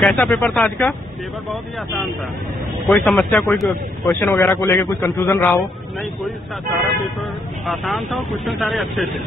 कैसा पेपर था आज का? पेपर बहुत ही आसान था। कोई समस्या कोई क्वेश्चन वगैरह को लेकर कुछ कंफ्यूजन रहा हो? नहीं कोई सारा पेपर आसान था और क्वेश्चन सारे अच्छे थे।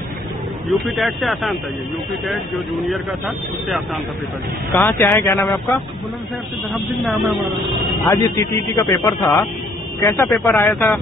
यूपी टेट से आसान था ये। यूपी टेट जो जूनियर का था उससे आसान था पेपर कहाँ से आए क्या नाम है आपका? बुलंदशहर से धर्म सिंह नाम है हमारा। आज ये सीटीटी का पेपर था। कैसा पेपर आया था?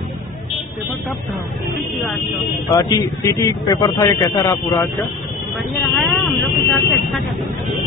पेपर कब था? सीटी पेपर था ये कैसा रहा पूरा आज का? बढ़िया रहा है हम लोग के हिसाब से अच्छा था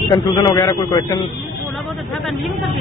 कंफ्यूजन वगैरह कोई क्वेश्चन थोड़ा बहुत अच्छा